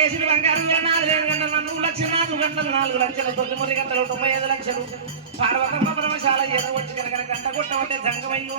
కేసులు బంగారు బంగారం నాలుగు ఏడు గంటలు నాలుగు లక్షలు నాలుగు గంటలు నాలుగు లక్షలు తొమ్మిది గంటలు తొంభై ఐదు లక్షలు. పార్వతమ్మ పరమశాల ఏదో వచ్చి కనుక గంట కొట్టమంటే జంగమయ్యో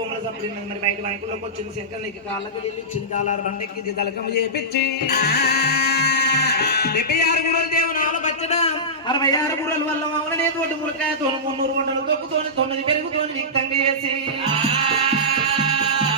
ఓమల మరి వచ్చింది. శంకర్ నీకు కాళ్ళకి వెళ్ళి చిందాలారు బండెక్కి తలకం చేపించి. డెబ్బై ఆరు గుడలు దేవునాలు పచ్చడం అరవై ఆరు గుడల వల్ల మమ్మల్ని తోటి ములకాయతో మున్నూరు గుండలు తొక్కుతోని తొమ్మిది పెరుగుతోని నిక్తంగా చేసి.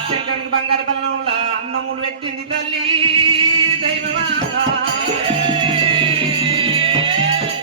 శంకరునికి బంగారు బలంలో అన్నములు పెట్టింది తల్లి దైవమా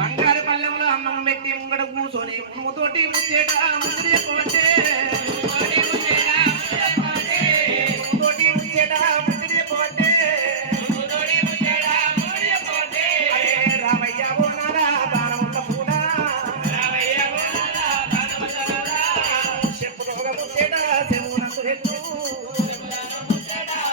బంగారు పల్లెంలో అన్నం పెట్టి ముంగడ కూర్చొని మునుముతోటి ముచ్చేట ముద్ర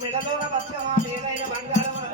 మెడలోన బతుకమా మేలైన బంగారమా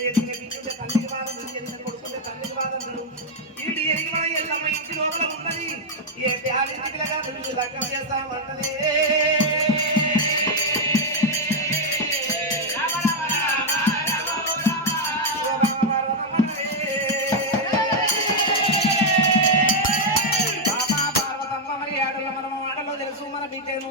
ఎదిగిన బిడ్డ తల్లికి బాధం ఎదిగిన కొడుకుంటే తల్లికి బాధం ఇది ఎరిగి ఎల్లమ్మ ఇంటి లోపల ఉన్నది ఏ ప్యాలి పిల్లగా నువ్వు లగ్నం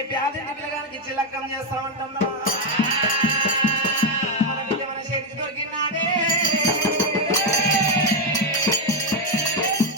బిడ్డ నువ్వు పిల్లగానికి ఇచ్చి లెక్కం చేస్తా ఉంటున్నా మన చేతికి దొరికినాడే.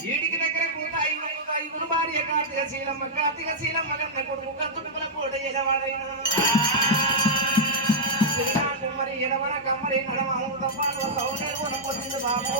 ఈడికి దగ్గర కూతాయి కూతాయి భార్య కార్తీక శీలమ్మ కార్తీక శీలమ్మ కన్న కొడుకు కత్తుడు పిల్ల కోట ఎడవాడైనా మరి ఎడవన కమ్మరి నడమ అమృతం పాడు పొందింది బాబో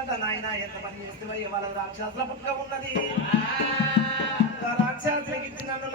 చూసిందట నాయన? ఎంత పని చేస్తే వాళ్ళ రాక్షసుల పుట్టుక ఉన్నది? రాక్షసులకి ఇచ్చి నన్ను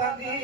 తండ్రి?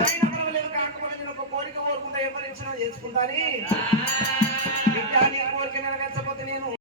ఆయన పర్వాలేదు కాకపోతే ఒక కోరిక కోరుకుంటా ఎవరు ఇచ్చినా చేసుకుంటాని